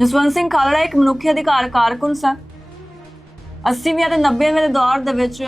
ਜਸਵੰਤ ਸਿੰਘ ਖਾਲੜਾ ਇੱਕ ਮਨੁੱਖੀ ਅਧਿਕਾਰ ਕਾਰਕੁਨ ਸਨ। 80ਵੀਂ ਅਤੇ 90ਵੀਂ ਦੇ ਦੌਰ ਦੇ ਵਿੱਚ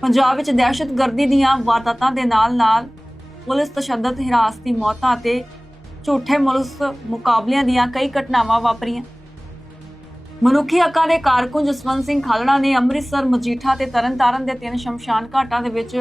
ਪੰਜਾਬ ਵਿੱਚ ਦਹਿਸ਼ਤਗਰਦੀ ਦੀਆਂ ਵਾਰਦਾਤਾਂ ਦੇ ਨਾਲ-ਨਾਲ ਪੁਲਿਸ ਤਸ਼ੱਦਦ, ਹਿਰਾਸਤੀ ਮੌਤਾਂ ਅਤੇ ਝੂਠੇ ਮੁਲਸ ਮੁਕਾਬਲਿਆਂ ਦੀਆਂ ਕਈ ਘਟਨਾਵਾਂ ਵਾਪਰੀਆਂ। ਮਨੁੱਖੀ ਹੱਕਾਂ ਦੇ ਕਾਰਕੁਨ ਜਸਵੰਤ ਸਿੰਘ ਖਾਲੜਾ ਨੇ ਅੰਮ੍ਰਿਤਸਰ, ਮਜੀਠਾ ਤੇ ਤਰਨਤਾਰਨ ਦੇ ਤਿੰਨ ਸ਼ਮਸ਼ਾਨ ਘਾਟਾਂ ਦੇ ਵਿੱਚ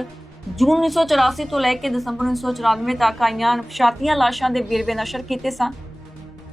ਜੂਨ 1984 ਤੋਂ ਲੈ ਕੇ ਦਸੰਬਰ 1994 ਤੱਕ ਆਈਆਂ ਅਣਪਛਾਤੀਆਂ ਲਾਸ਼ਾਂ ਦੇ ਵੇਰਵੇ ਨਸ਼ਰ ਕੀਤੇ ਸਨ।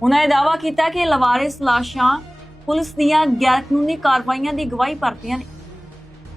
ਉਹਨਾਂ ਇਹ ਦਾਅਵਾ ਕੀਤਾ ਕਿ ਲਵਾਰਿਸ ਲਾਸ਼ਾਂ ਪੁਲਿਸ ਦੀਆਂ ਗੈਰਕਾਨੂੰਨੀ ਕਾਰਵਾਈਆਂ ਦੀ ਗਵਾਹੀ ਭਰਦੀਆਂ ਨੇ।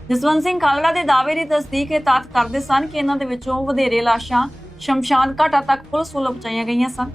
ਜਸਵੰਤ ਸਿੰਘ ਖਾਲੜਾ ਦੇ ਦਾਅਵੇ ਦੀ ਤਸਦੀਕ ਇਹ ਤਾਤ ਕਰਦੇ ਸਨ ਕਿ ਇਹਨਾਂ ਦੇ ਵਿੱਚੋਂ ਵਧੇਰੇ ਲਾਸ਼ਾਂ ਸ਼ਮਸ਼ਾਨ ਘਾਟਾ ਤੱਕ ਪੁਲਿਸ ਵੱਲੋਂ ਪਹੁੰਚਾਈਆਂ ਗਈਆਂ ਸਨ।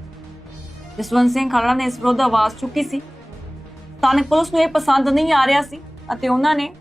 ਜਸਵੰਤ ਸਿੰਘ ਖਾਲੜਾ ਨੇ ਇਸ ਵਿਰੁੱਧ ਆਵਾਜ਼ ਚੁੱਕੀ ਸੀ। ਸਥਾਨਕ ਪੁਲਿਸ ਨੂੰ ਇਹ ਪਸੰਦ ਨਹੀਂ ਆ ਰਿਹਾ ਸੀ ਅਤੇ ਉਹਨਾਂ ਨੇ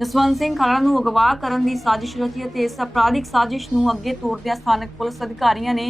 ਜਸਵੰਤ ਸਿੰਘ ਖਾਲੜਾ ਨੂੰ ਅਗਵਾ ਕਰਨ ਦੀ ਸਾਜ਼ਿਸ਼ ਰਚੀ ਅਤੇ ਇਸ ਅਪਰਾਧਿਕ ਸਾਜ਼ਿਸ਼ ਨੂੰ ਅੱਗੇ ਤੋਰਦਿਆਂ ਸਥਾਨਕ ਪੁਲਿਸ ਅਧਿਕਾਰੀਆਂ ਨੇ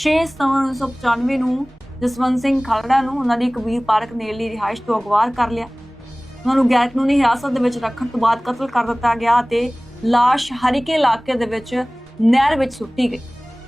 6 ਸਤੰਬਰ 1995 ਨੂੰ ਜਸਵੰਤ ਸਿੰਘ ਖਾਲੜਾ ਨੂੰ ਉਹਨਾਂ ਦੀ ਕਬੀਰ ਪਾਰਕ ਨੇੜਲੀ ਰਿਹਾਇਸ਼ ਤੋਂ ਅਗਵਾ ਕਰ ਲਿਆ। ਉਹਨਾਂ ਨੂੰ ਗੈਰ ਕਾਨੂੰਨੀ ਹਿਰਾਸਤ ਦੇ ਵਿੱਚ ਰੱਖਣ ਤੋਂ ਬਾਅਦ ਕਤਲ ਕਰ ਦਿੱਤਾ ਗਿਆ ਅਤੇ ਲਾਸ਼ ਹਰੀਕੇ ਇਲਾਕੇ ਦੇ ਵਿੱਚ ਨਹਿਰ ਵਿੱਚ ਸੁੱਟੀ ਗਈ।